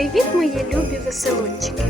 Привіт, мої любі веселунчики!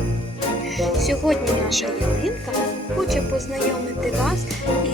Сьогодні наша ялинка хоче познайомити вас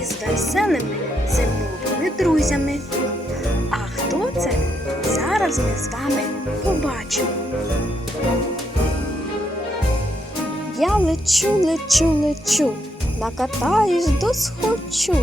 із веселими зимовими друзями. А хто це? Зараз ми з вами побачимо. Я лечу, лечу, лечу, накатаюсь досхочу.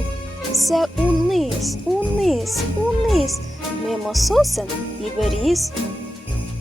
Все униз, униз, униз, мимо сосен і беріз.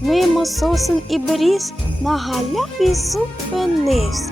Мимо сосен і беріз на галяві зупинись.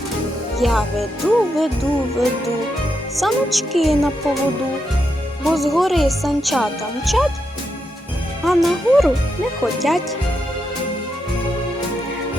Я веду, веду, веду, саночки на поводу, бо з гори санчата мчать, а на гору не хотять.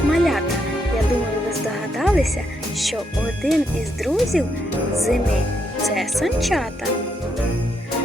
Малята, я думаю, ви здогадалися, що один із друзів зими це санчата.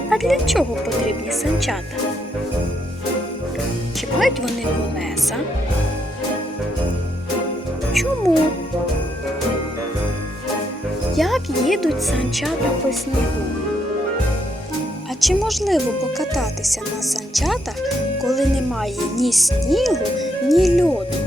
А для чого потрібні санчата? Чи мають вони колеса? Чому? Як їдуть санчата по снігу? А чи можливо покататися на санчатах, коли немає ні снігу, ні льоду?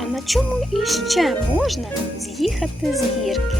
А на чому іще можна з'їхати з гірки?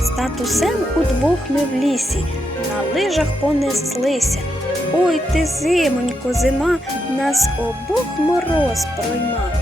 З татусем удвох ми в лісі, лижах понеслися. Ой ти, зимонько, зима, нас обох мороз пройма.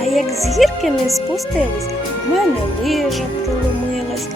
А як з гірки ми спустились, в мене лижа проломилась.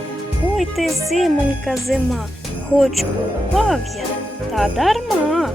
Ой ти, зимонька, зима, хоч упав я, та дарма.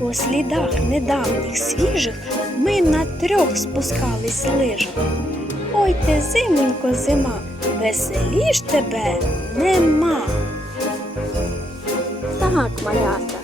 По слідах недавніх свіжих ми на трьох спускались лижах. Ой ти, зимонько, зима, веселіш тебе нема. Так, малята,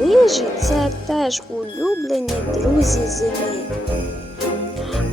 лижі це теж улюблені друзі зими.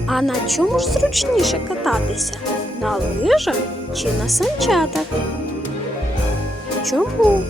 А на чому ж зручніше кататися? На лижах чи на санчатах? Чому?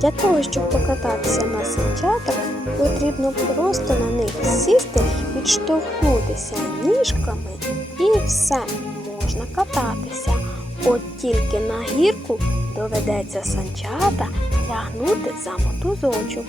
Для того, щоб покататися на санчатах, потрібно просто на них сісти, відштовхнутися ніжками і все, можна кататися. От тільки на гірку доведеться санчата тягнути за мотузочок.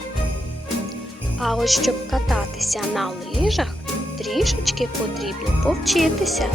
А ось щоб кататися на лижах, трішечки потрібно повчитися,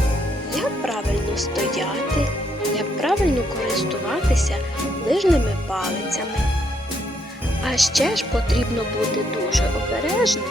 як правильно стояти, як правильно користуватися лижними палицями. А ще ж потрібно бути дуже обережним.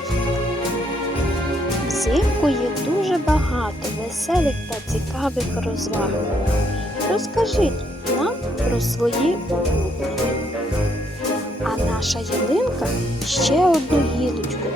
Взимку є дуже багато веселих та цікавих розваг. Розкажіть нам про свої улюблені. Наша ялинка ще одну гілочку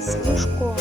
з сніжком.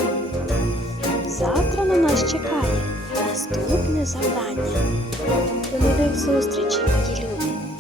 Завтра на нас чекає наступне завдання. До нових зустрічей, мої любі!